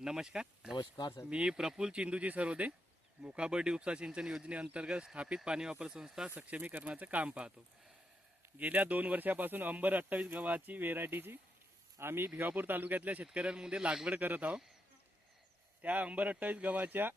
नमस्कार. नमस्कार सर. मी प्रफुल चिंदूजी सरोदे मुखाबर्डी उपसा सिंचन योजनेअंतर्गत स्थापित पाणी वापर संस्था सक्षमीकरणाचं काम पाहतो. गेल्या दोन वर्षापासून अंबर अठ्ठावीस गव्हाची व्हेरायटीची आम्ही भिवापूर तालुक्यातल्या शेतकऱ्यांमध्ये लागवड करत आहोत. त्या अंबर अठ्ठावीस गव्हाच्या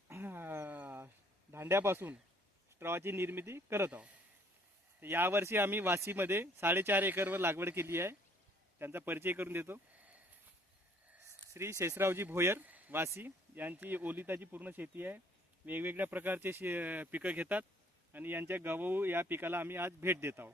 धांड्यापासून स्ट्रॉची निर्मिती करत आहोत. यावर्षी आम्ही वाशीमध्ये साडेचार एकरवर लागवड केली आहे. त्यांचा परिचय करून देतो. श्री शेषरावजी भोयर वासी यांची ओलिताची पूर्ण शेती आहे. वेगवेगळ्या प्रकारचे शे पिकं घेतात आणि यांच्या गहू या पिकाला आम्ही आज भेट देत आहोत.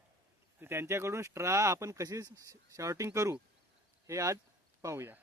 तर त्यांच्याकडून स्ट्रा आपण कशी शॉर्टिंग करू हे आज पाहूया.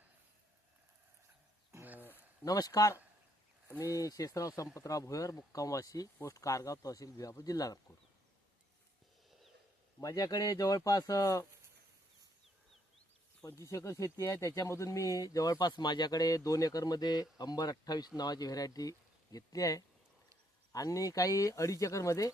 नमस्कार. मी शेषराव संपतराव भोयर मुक्कामवासी पोस्ट कारगाव तहसील भिवापूर जिल्हा नागपूर. माझ्याकडे जवळपास पंचवीस एकर शेती आहे. त्याच्यामधून मी जवळपास माझ्याकडे दोन एकरमध्ये अंबर अठ्ठावीस नावाची व्हेरायटी घेतली आहे. आणि काही अडीच एकरमध्ये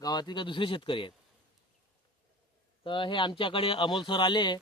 गावातील काही दुसरे शेतकरी आहेत. तर हे आमच्याकडे अमोल सर आले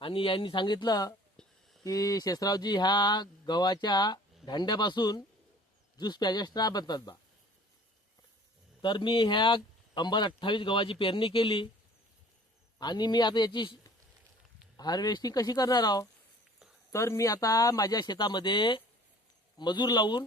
आणि यांनी सांगितलं की शेषरावजी ह्या गव्हाच्या धांड्यापासून ज्यूस प्याजा स्ट्रा बनतात बा. तर मी ह्या अंबर अठ्ठावीस गव्हाची पेरणी केली आणि मी आता याची हार्वेस्टिंग कशी करणार आहो तर मी आता माझ्या शेतामध्ये मजूर लावून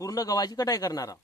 पूर्ण गव्हाची कटाई करणार आहो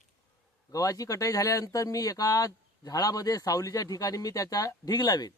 गव्हाची कटाई झाल्यानंतर मी एका झाडामध्ये सावलीच्या ठिकाणी मी त्याचा ढीग लावेन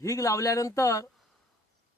ढीग लावल्यानंतर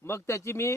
मग त्याची मी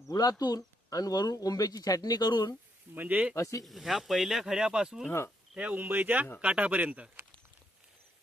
गुळातून आणि वरून ओंब्याची छाटणी करून म्हणजे अशी ह्या पहिल्या खड्यापासून. त्या मुंबईच्या हा. काठापर्यंत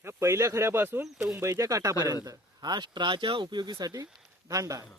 ह्या पहिल्या खड्यापासून तर मुंबईच्या काठापर्यंत. हा स्ट्राच्या उपयोगीसाठी दांडा आहे.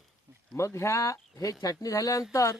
मग ह्या हे छाटणी झाल्यानंतर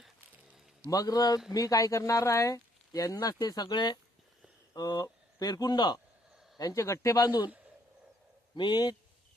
मग र- मी काय करणार आहे यांनाच ते सगळे अ, पेरकुंड यांचे गठ्ठे बांधून मी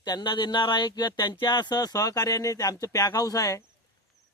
त्यांना देणार आहे किंवा त्यांच्या सह सहकार्याने ते आमचं पॅक हाऊस आहे.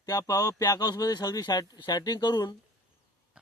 त्या प पॅक हाऊसमध्ये सगळी शॅट शॅटिंग करून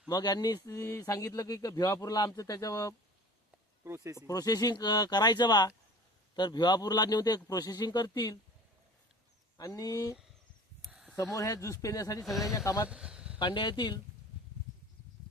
मग यांनी सी- सांगितलं की भिवापूरला आमचं त्याच्यावर प्रोसेस प्रोसेसिंग करायचं बा. तर भिवापूरला नेऊन ते प्रोसेसिंग करतील. आणि समोर ह्या ज्यूस पिण्यासाठी सगळ्याच्या कामात कांड्या येतील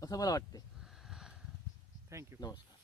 असं मला वाटते थँक्यू नमस्कार.